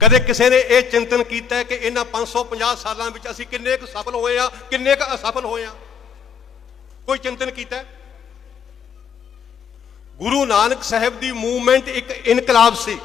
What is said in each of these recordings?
ਕਦੇ ਕਿਸੇ ਨੇ ਇਹ ਚਿੰਤਨ ਕੀਤਾ ਕਿ ਇਹਨਾਂ 550 ਸਾਲਾਂ ਵਿੱਚ ਅਸੀਂ ਕਿੰਨੇ ਕੁ ਸਫਲ ਹੋਏ ਆ ਕਿੰਨੇ ਕੁ ਅਸਫਲ ਹੋਏ ਆ ਕੋਈ ਚਿੰਤਨ ਕੀਤਾ ਗੁਰੂ ਨਾਨਕ ਸਾਹਿਬ ਦੀ ਮੂਵਮੈਂਟ ਇੱਕ ਇਨਕਲਾਬ ਸੀ।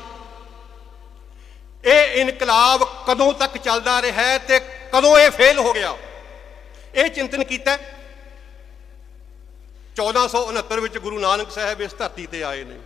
ਇਹ ਇਨਕਲਾਬ ਕਦੋਂ ਤੱਕ ਚੱਲਦਾ ਰਿਹਾ ਹੈ ਤੇ ਕਦੋਂ ਇਹ ਫੇਲ ਹੋ ਗਿਆ? ਇਹ ਚਿੰਤਨ ਕੀਤਾ ਹੈ? 1469 ਵਿੱਚ ਗੁਰੂ ਨਾਨਕ ਸਾਹਿਬ ਇਸ ਧਰਤੀ ਤੇ ਆਏ ਨੇ।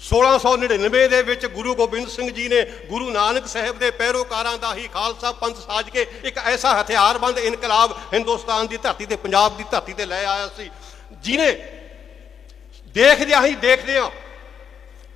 1699 ਦੇ ਵਿੱਚ ਗੁਰੂ ਗੋਬਿੰਦ ਸਿੰਘ ਜੀ ਨੇ ਗੁਰੂ ਨਾਨਕ ਸਾਹਿਬ ਦੇ ਪੈਰੋਕਾਰਾਂ ਦਾ ਹੀ ਖਾਲਸਾ ਪੰਥ ਸਾਜ ਕੇ ਇੱਕ ਐਸਾ ਹਥਿਆਰਬੰਦ ਇਨਕਲਾਬ ਹਿੰਦੁਸਤਾਨ ਦੀ ਧਰਤੀ ਤੇ, ਪੰਜਾਬ ਦੀ ਧਰਤੀ ਤੇ ਲੈ ਆਇਆ ਸੀ। ਜਿਨੇ ਦੇਖਦਿਆਂ ਹੀ ਦੇਖਦਿਆਂ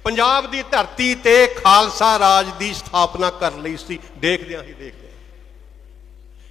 ਪੰਜਾਬ ਦੀ ਧਰਤੀ ਤੇ ਖਾਲਸਾ ਰਾਜ ਦੀ ਸਥਾਪਨਾ ਕਰ ਲਈ ਸੀ। ਦੇਖਦਿਆਂ ਹੀ ਦੇਖਦਿਆਂ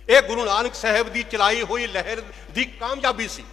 ਇਹ ਗੁਰੂ ਨਾਨਕ ਸਾਹਿਬ ਦੀ ਚਲਾਈ ਹੋਈ ਲਹਿਰ ਦੀ ਕਾਮਯਾਬੀ ਸੀ।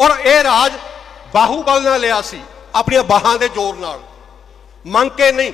ਔਰ ਇਹ ਰਾਜ ਬਾਹੂਬਲ ਨਾਲ ਲਿਆ ਸੀ। ਆਪਣੀਆਂ ਬਾਹਾਂ ਦੇ ਜ਼ੋਰ ਨਾਲ। ਮੰਗ ਕੇ ਨਹੀਂ।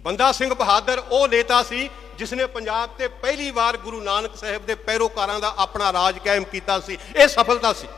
ਬੰਦਾ ਸਿੰਘ ਬਹਾਦਰ, ਉਹ ਨੇਤਾ ਸੀ ਜਿਸ ਨੇ ਪੰਜਾਬ ਤੇ ਪਹਿਲੀ ਵਾਰ ਗੁਰੂ ਨਾਨਕ ਸਾਹਿਬ ਦੇ ਪੈਰੋਕਾਰਾਂ ਦਾ ਆਪਣਾ ਰਾਜ ਕਾਇਮ ਕੀਤਾ ਸੀ। ਇਹ ਸਫਲਤਾ ਸੀ।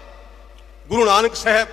ਗੁਰੂ ਨਾਨਕ ਸਾਹਿਬ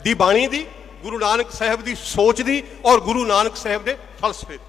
ਦੀ ਬਾਣੀ ਦੀ, ਗੁਰੂ ਨਾਨਕ ਸਾਹਿਬ ਦੀ ਸੋਚ ਦੀ ਔਰ ਗੁਰੂ ਨਾਨਕ ਸਾਹਿਬ ਦੇ ਫਲਸਫੇ ਦੀ।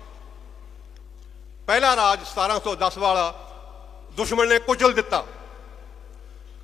ਪਹਿਲਾ ਰਾਜ 1710 ਵਾਲਾ ਦੁਸ਼ਮਣ ਨੇ ਕੁਚਲ ਦਿੱਤਾ।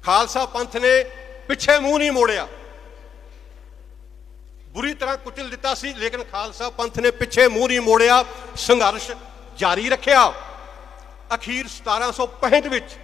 ਖਾਲਸਾ ਪੰਥ ਨੇ ਪਿੱਛੇ ਮੂੰਹ ਨਹੀਂ ਮੋੜਿਆ। ਬੁਰੀ ਤਰ੍ਹਾਂ ਕੁਚਲ ਦਿੱਤਾ ਸੀ, ਲੇਕਿਨ ਖਾਲਸਾ ਪੰਥ ਨੇ ਪਿੱਛੇ ਮੂੰਹ ਨਹੀਂ ਮੋੜਿਆ, ਸੰਘਰਸ਼ ਜਾਰੀ ਰੱਖਿਆ। ਅਖੀਰ 1765 ਵਿੱਚ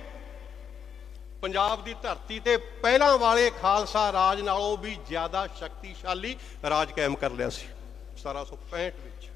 ਪੰਜਾਬ ਦੀ ਧਰਤੀ ਤੇ ਪਹਿਲਾਂ ਵਾਲੇ ਖਾਲਸਾ ਰਾਜ ਨਾਲੋਂ ਵੀ ਜ਼ਿਆਦਾ ਸ਼ਕਤੀਸ਼ਾਲੀ ਰਾਜ ਕਾਇਮ ਕਰ ਲਿਆ ਸੀ। 1765 ਵਿੱਚ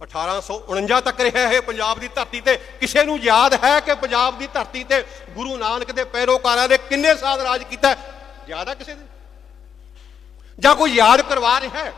1849 ਤੱਕ ਰਿਹਾ ਇਹ ਪੰਜਾਬ ਦੀ ਧਰਤੀ ਤੇ। ਕਿਸੇ ਨੂੰ ਯਾਦ ਹੈ ਕਿ ਪੰਜਾਬ ਦੀ ਧਰਤੀ ਤੇ ਗੁਰੂ ਨਾਨਕ ਦੇ ਪੈਰੋਕਾਰਾਂ ਨੇ ਕਿੰਨੇ ਸਾਲ ਰਾਜ ਕੀਤਾ? ਹੈ? ਯਾਦ ਹੈ ਕਿਸੇ ਦੇ? ਜਾਂ ਕੋਈ ਯਾਦ ਕਰਵਾ ਰਿਹਾ ਹੈ?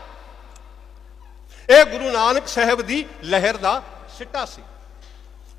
ਇਹ ਗੁਰੂ ਨਾਨਕ ਸਾਹਿਬ ਦੀ ਲਹਿਰ ਦਾ ਸਿੱਟਾ ਸੀ।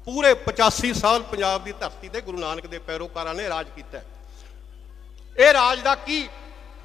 ਪੂਰੇ 85 ਸਾਲ ਪੰਜਾਬ ਦੀ ਧਰਤੀ ਤੇ ਗੁਰੂ ਨਾਨਕ ਦੇ ਪੈਰੋਕਾਰਾਂ ਨੇ ਰਾਜ ਕੀਤਾ ਇਹ ਰਾਜ ਦਾ ਕੀ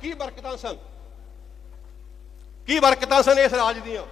ਕੀ ਬਰਕਤਾਂ ਸਨ? ਕੀ ਬਰਕਤਾਂ ਸਨ ਇਸ ਰਾਜ ਦੀਆਂ?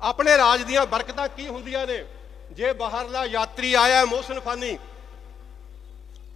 ਆਪਣੇ ਰਾਜ ਦੀਆਂ ਬਰਕਤਾਂ ਕੀ ਹੁੰਦੀਆਂ ਨੇ? ਜੇ ਬਾਹਰਲਾ ਯਾਤਰੀ ਆਇਆ ਮੋਹਸਨ ਫਾਨੀ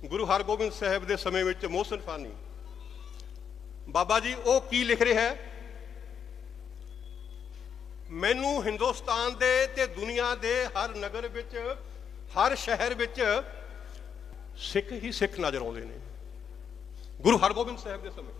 ਗੁਰੂ ਹਰਗੋਬਿੰਦ ਸਾਹਿਬ ਦੇ ਸਮੇਂ ਵਿੱਚ ਮੋਹਸਨ ਫਾਨੀ ਬਾਬਾ ਜੀ, ਉਹ ਕੀ ਲਿਖ ਰਿਹਾ ਹੈ? ਮੈਨੂੰ ਹਿੰਦੁਸਤਾਨ ਦੇ ਤੇ ਦੁਨੀਆ ਦੇ ਹਰ ਨਗਰ ਵਿੱਚ, ਹਰ ਸ਼ਹਿਰ ਵਿੱਚ ਸਿੱਖ ਹੀ ਸਿੱਖ ਨਜ਼ਰ ਆਉਂਦੇ ਨੇ। ਗੁਰੂ ਹਰਗੋਬਿੰਦ ਸਾਹਿਬ ਦੇ ਸਮੇਂ।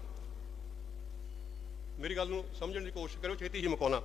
ਮੇਰੀ ਗੱਲ ਨੂੰ ਸਮਝਣ ਦੀ ਕੋਸ਼ਿਸ਼ ਕਰਿਓ, ਛੇਤੀ ਹੀ ਮੁਕਾਉਣਾ।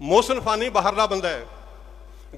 ਮੋਹਸਨ ਫਾਨੀ ਬਾਹਰਲਾ ਬੰਦਾ ਹੈ।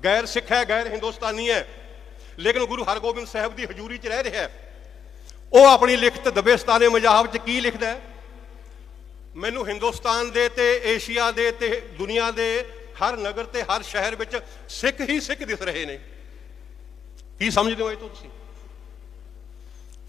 ਗੈਰ ਸਿੱਖ ਹੈ, ਗੈਰ ਹਿੰਦੁਸਤਾਨੀ ਹੈ। ਲੇਕਿਨ ਗੁਰੂ ਹਰਗੋਬਿੰਦ ਸਾਹਿਬ ਦੀ ਹਜ਼ੂਰੀ 'ਚ ਰਹਿ ਰਿਹਾ ਹੈ। ਉਹ ਆਪਣੀ ਲਿਖਤ ਦਬਿਸਤਾਨੇ ਮਜਾਹਬ 'ਚ ਕੀ ਲਿਖਦਾ ਹੈ? ਮੈਨੂੰ ਹਿੰਦੁਸਤਾਨ ਦੇ ਤੇ ਏਸ਼ੀਆ ਦੇ ਤੇ ਦੁਨੀਆ ਦੇ ਹਰ ਨਗਰ ਤੇ ਹਰ ਸ਼ਹਿਰ ਵਿੱਚ ਸਿੱਖ ਹੀ ਸਿੱਖ ਦਿਸ ਰਹੇ ਨੇ। ਕੀ ਸਮਝਦੇ ਹੋ ਇਹ ਤੋਂ ਤੁਸੀਂ?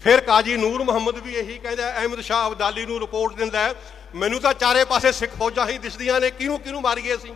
ਫਿਰ ਕਾਜੀ ਨੂਰ ਮੁਹੰਮਦ ਵੀ ਇਹੀ ਕਹਿੰਦਾ ਅਹਿਮਦ ਸ਼ਾਹ ਅਬਦਾਲੀ ਨੂੰ ਰਿਪੋਰਟ ਦਿੰਦਾ ਮੈਨੂੰ ਤਾਂ ਚਾਰੇ ਪਾਸੇ ਸਿੱਖ ਫੌਜਾਂ ਹੀ ਦਿਸਦੀਆਂ ਨੇ, ਕਿਹਨੂੰ ਕਿਹਨੂੰ ਮਾਰੀਏ ਅਸੀਂ?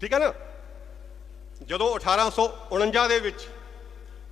ਠੀਕ ਹੈ ਨਾ? ਜਦੋਂ 1849 ਦੇ ਵਿੱਚ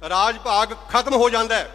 ਰਾਜ ਭਾਗ ਖਤਮ ਹੋ ਜਾਂਦਾ ਹੈ।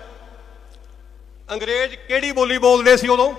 ਅੰਗਰੇਜ਼ ਕਿਹੜੀ ਬੋਲੀ ਬੋਲਦੇ ਸੀ ਉਦੋਂ?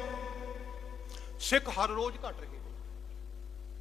ਸਿੱਖ ਹਰ ਰੋਜ਼ ਘਟ ਰਹੇ ਨੇ।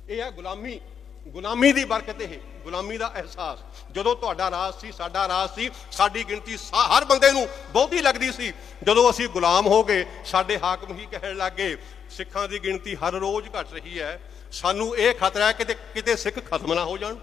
ਇਹ ਹੈ ਗੁਲਾਮੀ ਗੁਲਾਮੀ ਦੀ ਬਰਕਤ ਇਹ, ਗੁਲਾਮੀ ਦਾ ਅਹਿਸਾਸ। ਜਦੋਂ ਤੁਹਾਡਾ ਰਾਜ ਸੀ, ਸਾਡਾ ਰਾਜ ਸੀ, ਸਾਡੀ ਗਿਣਤੀ ਸਾ- ਹਰ ਬੰਦੇ ਨੂੰ ਬਹੁਤੀ ਲੱਗਦੀ ਸੀ। ਜਦੋਂ ਅਸੀਂ ਗੁਲਾਮ ਹੋ ਗਏ, ਸਾਡੇ ਹਾਕਮ ਹੀ ਕਹਿਣ ਲੱਗੇ ਸਿੱਖਾਂ ਦੀ ਗਿਣਤੀ ਹਰ ਰੋਜ਼ ਘਟ ਰਹੀ ਹੈ। ਸਾਨੂੰ ਇਹ ਖਤਰਾ ਹੈ ਕਿ ਕਿਤੇ ਸਿੱਖ ਖਤਮ ਨਾ ਹੋ ਜਾਣ।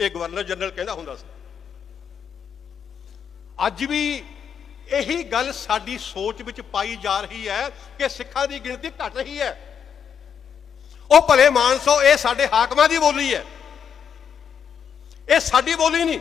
ਇਹ ਗਵਰਨਰ ਜਨਰਲ ਕਹਿੰਦਾ ਹੁੰਦਾ ਸੀ। ਅੱਜ ਵੀ ਇਹੀ ਗੱਲ ਸਾਡੀ ਸੋਚ ਵਿੱਚ ਪਾਈ ਜਾ ਰਹੀ ਹੈ ਕਿ ਸਿੱਖਾਂ ਦੀ ਗਿਣਤੀ ਘਟ ਰਹੀ ਹੈ। ਉਹ ਭਲੇ ਮਾਨਸੋ, ਇਹ ਸਾਡੇ ਹਾਕਮਾਂ ਦੀ ਬੋਲੀ ਹੈ। ਇਹ ਸਾਡੀ ਬੋਲੀ ਨਹੀਂ।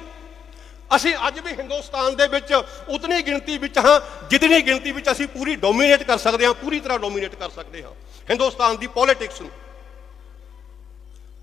ਅਸੀਂ ਅੱਜ ਵੀ ਹਿੰਦੁਸਤਾਨ ਦੇ ਵਿੱਚ ਉਤਨੀ ਗਿਣਤੀ ਵਿੱਚ ਹਾਂ, ਜਿਤਨੀ ਗਿਣਤੀ ਵਿੱਚ ਅਸੀਂ ਪੂਰੀ ਡੋਮੀਨੇਟ ਕਰ ਸਕਦੇ ਹਾਂ, ਪੂਰੀ ਤਰ੍ਹਾਂ ਡੋਮੀਨੇਟ ਕਰ ਸਕਦੇ ਹਾਂ। ਹਿੰਦੁਸਤਾਨ ਦੀ ਪੋਲਿਟਿਕਸ ਨੂੰ।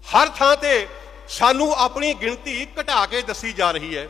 ਹਰ ਥਾਂ ਤੇ ਸਾਨੂੰ ਆਪਣੀ ਗਿਣਤੀ ਘਟਾ ਕੇ ਦੱਸੀ ਜਾ ਰਹੀ ਹੈ।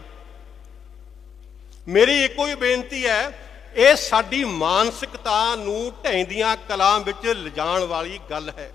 ਮੇਰੀ ਇੱਕੋ ਹੀ ਬੇਨਤੀ ਹੈ, ਇਹ ਸਾਡੀ ਮਾਨਸਿਕਤਾ ਨੂੰ ਢੈਂਦੀਆਂ ਕਲਾਂ ਵਿੱਚ ਲਿਜਾਣ ਵਾਲੀ ਗੱਲ ਹੈ।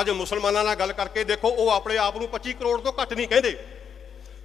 ਅੱਜ ਮੁਸਲਮਾਨਾਂ ਨਾਲ ਗੱਲ ਕਰਕੇ ਦੇਖੋ, ਉਹ ਆਪਣੇ ਆਪ ਨੂੰ 25 ਕਰੋੜ ਤੋਂ ਘੱਟ ਨਹੀਂ ਕਹਿੰਦੇ।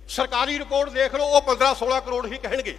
ਸਰਕਾਰੀ ਰਿਪੋਰਟ ਦੇਖ ਲਓ, ਉਹ 15 16 ਕਰੋੜ ਹੀ ਕਹਿਣਗੇ।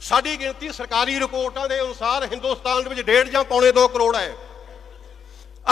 ਸਾਡੀ ਗਿਣਤੀ ਸਰਕਾਰੀ ਰਿਪੋਰਟਾਂ ਦੇ ਅਨੁਸਾਰ ਹਿੰਦੁਸਤਾਨ ਵਿੱਚ ਡੇਢ ਜਾਂ ਪੌਣੇ 2 ਕਰੋੜ ਹੈ।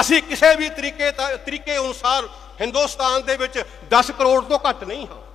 ਅਸੀਂ ਕਿਸੇ ਵੀ ਤਰੀਕੇ ਤਰੀਕੇ ਅਨੁਸਾਰ ਹਿੰਦੁਸਤਾਨ ਦੇ ਵਿੱਚ 10 ਕਰੋੜ ਤੋਂ ਘੱਟ ਨਹੀਂ ਹਾਂ।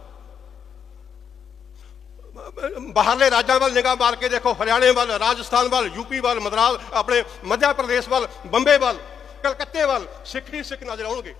ਬਾਹਰਲੇ ਰਾਜਾਂ ਵੱਲ ਨਿਗਾਹ ਮਾਰ ਕੇ ਦੇਖੋ, ਹਰਿਆਣੇ ਵੱਲ, ਰਾਜਸਥਾਨ ਵੱਲ ਯੂਪੀ ਵੱਲ, ਮਦਰਾਸ, ਆਪਣੇ ਮੱਧ ਪ੍ਰਦੇਸ਼ ਵੱਲ, ਬੰਬੇ ਵੱਲ, ਕਲਕੱਤੇ ਵੱਲ ਸਿੱਖ ਹੀ ਸਿੱਖ ਨਜ਼ਰ ਆਉਣਗੇ।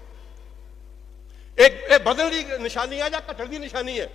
ਇਹ ਇਹ ਬਦਲ ਦੀ ਨਿਸ਼ਾਨੀ ਹੈ ਜਾਂ ਘਟਣ ਦੀ ਨਿਸ਼ਾਨੀ ਹੈ?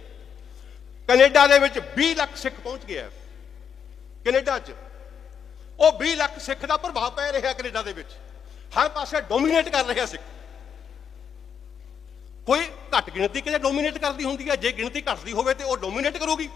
ਕੈਨੇਡਾ ਦੇ ਵਿੱਚ 20 ਲੱਖ ਸਿੱਖ ਪਹੁੰਚ ਗਿਆ ਹੈ। ਕੈਨੇਡਾ 'ਚ ਉਹ 20 ਲੱਖ ਸਿੱਖ ਦਾ ਪ੍ਰਭਾਵ ਪੈ ਰਿਹਾ ਕੈਨੇਡਾ ਦੇ ਵਿੱਚ। ਹਰ ਪਾਸੇ ਡੋਮੀਨੇਟ ਕਰ ਰਿਹਾ ਸਿੱਖ। ਕੋਈ ਘੱਟ ਗਿਣਤੀ ਕਿਤੇ ਡੋਮੀਨੇਟ ਕਰਦੀ ਹੁੰਦੀ ਹੈ? ਜੇ ਗਿਣਤੀ ਘਟਦੀ ਹੋਵੇ ਤੇ ਉਹ ਡੋਮੀਨੇਟ ਕਰੂਗੀ।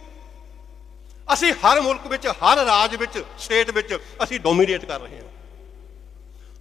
ਅਸੀਂ ਹਰ ਮੁਲਕ ਵਿੱਚ, ਹਰ ਰਾਜ ਵਿੱਚ, ਸਟੇਟ ਵਿੱਚ ਅਸੀਂ ਡੋਮੀਨੇਟ ਕਰ ਰਹੇ ਹਾਂ।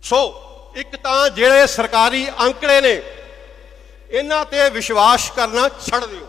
ਸੋ ਇੱਕ ਤਾਂ ਜਿਹੜੇ ਸਰਕਾਰੀ ਅੰਕੜੇ ਨੇ, ਇਹਨਾਂ ਤੇ ਵਿਸ਼ਵਾਸ ਕਰਨਾ ਛੱਡ ਦਿਓ।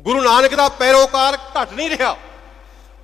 ਗੁਰੂ ਨਾਨਕ ਦਾ ਪੈਰੋਕਾਰ ਘਟ ਨਹੀਂ ਰਿਹਾ।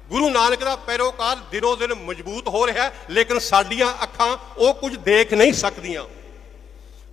ਗੁਰੂ ਨਾਨਕ ਦਾ ਪੈਰੋਕਾਰ ਦਿਨੋ ਦਿਨ ਮਜ਼ਬੂਤ ਹੋ ਰਿਹਾ, ਲੇਕਿਨ ਸਾਡੀਆਂ ਅੱਖਾਂ ਉਹ ਕੁਝ ਦੇਖ ਨਹੀਂ ਸਕਦੀਆਂ।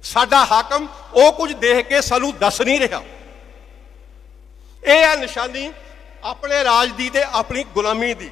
ਸਾਡਾ ਹਾਕਮ ਉਹ ਕੁਝ ਦੇਖ ਕੇ ਸਾਨੂੰ ਦੱਸ ਨਹੀਂ ਰਿਹਾ। ਇਹ ਹੈ ਨਿਸ਼ਾਨੀ ਆਪਣੇ ਰਾਜ ਦੀ ਤੇ ਆਪਣੀ ਗੁਲਾਮੀ ਦੀ।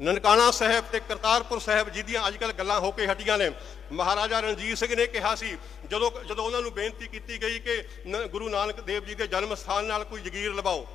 ਨਨਕਾਣਾ ਸਾਹਿਬ ਤੇ ਕਰਤਾਰਪੁਰ ਸਾਹਿਬ ਜਿਹਦੀਆਂ ਅੱਜ ਕੱਲ ਗੱਲਾਂ ਹੋ ਕੇ ਹਟੀਆਂ ਨੇ, ਮਹਾਰਾਜਾ ਰਣਜੀਤ ਸਿੰਘ ਨੇ ਕਿਹਾ ਸੀ, ਜਦੋਂ ਜਦੋਂ ਉਹਨਾਂ ਨੂੰ ਬੇਨਤੀ ਕੀਤੀ ਗਈ ਕਿ ਗੁਰੂ ਨਾਨਕ ਦੇਵ ਜੀ ਦੇ ਜਨਮ ਸਥਾਨ ਨਾਲ ਕੋਈ ਜਗੀਰ ਲਵਾਓ।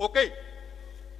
ਓਕੇ?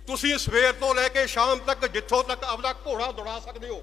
ਤੁਸੀਂ ਸਵੇਰ ਤੋਂ ਲੈ ਕੇ ਸ਼ਾਮ ਤੱਕ, ਜਿੱਥੋਂ ਤੱਕ ਆਪਦਾ ਘੋੜਾ ਦੌੜਾ ਸਕਦੇ ਹੋ,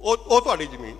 ਉਹ ਉਹ ਤੁਹਾਡੀ ਜ਼ਮੀਨ।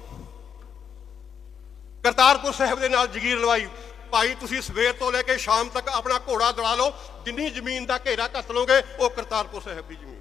ਕਰਤਾਰਪੁਰ ਸਾਹਿਬ ਦੇ ਨਾਲ ਜਗੀਰ ਲਵਾਈ। ਭਾਈ ਤੁਸੀਂ ਸਵੇਰ ਤੋਂ ਲੈ ਕੇ ਸ਼ਾਮ ਤੱਕ ਆਪਣਾ ਘੋੜਾ ਦੌੜਾ ਲਓ। ਜਿੰਨੀ ਜ਼ਮੀਨ ਦਾ ਘੇਰਾ ਘੱਟ ਲਓਗੇ ਉਹ ਕਰਤਾਰਪੁਰ ਸਾਹਿਬ ਦੀ ਜ਼ਮੀਨ।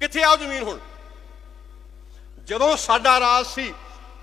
ਕਿੱਥੇ ਆ ਜ਼ਮੀਨ ਹੁਣ? ਜਦੋਂ ਸਾਡਾ ਰਾਜ ਸੀ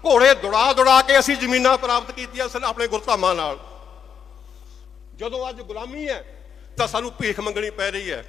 ਘੋੜੇ ਦੌੜਾ ਦੌੜਾ ਕੇ ਅਸੀਂ ਜ਼ਮੀਨਾਂ ਪ੍ਰਾਪਤ ਕੀਤੀਆਂ ਸਨ ਆਪਣੇ ਗੁਰਧਾਮਾਂ ਨਾਲ। ਜਦੋਂ ਅੱਜ ਗੁਲਾਮੀ ਹੈ ਤਾਂ ਸਾਨੂੰ ਭੀਖ ਮੰਗਣੀ ਪੈ ਰਹੀ ਹੈ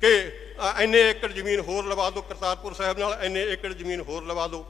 ਕਿ ਅ, ਇੰਨੇ ਏਕੜ ਜ਼ਮੀਨ ਹੋਰ ਲਵਾ ਦਿਓ ਕਰਤਾਰਪੁਰ ਸਾਹਿਬ ਨਾਲ ਇੰਨੇ ਏਕੜ ਜ਼ਮੀਨ ਹੋਰ ਲਵਾ ਦਿਓ।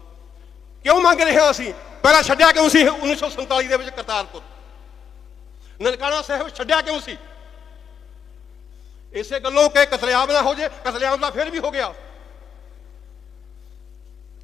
ਕਿਉਂ ਮੰਗ ਰਹੇ ਹਾਂ ਅਸੀਂ? ਪਹਿਲਾਂ ਛੱਡਿਆ ਕਿਉਂ ਸੀ 1947 ਦੇ ਵਿੱਚ ਕਰਤਾਰਪੁਰ। ਨਨਕਾਣਾ ਸਾਹਿਬ ਛੱਡਿਆ ਕਿਉਂ ਸੀ? ਇਸੇ ਗੱਲੋਂ ਕਿ ਕਤਲੇਆਮ ਨਾ ਹੋ ਜੇ, ਕਤਲੇਆਮ ਦਾ ਫਿਰ ਵੀ ਹੋ ਗਿਆ।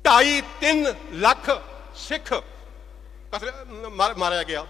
ਢਾਈ 3 ਲੱਖ ਸਿੱਖ ਕਤਲ ਮਾਰ- ਮਾਰਿਆ ਗਿਆ।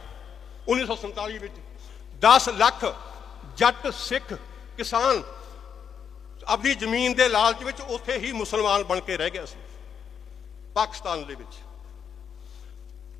1947 ਵਿੱਚ 10 ਲੱਖ ਜੱਟ ਸਿੱਖ ਕਿਸਾਨ ਆਪਣੀ ਜ਼ਮੀਨ ਦੇ ਲਾਲਚ ਵਿੱਚ ਉੱਥੇ ਹੀ ਮੁਸਲਮਾਨ ਬਣ ਕੇ ਰਹਿ ਗਿਆ ਸੀ, ਪਾਕਿਸਤਾਨ ਦੇ ਵਿੱਚ।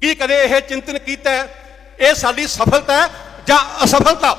ਕੀ ਕਦੇ ਇਹ ਚਿੰਤਨ ਕੀਤਾ ਇਹ ਸਾਡੀ ਸਫਲਤਾ ਹੈ? ਜਾਂ ਅਸਫਲਤਾ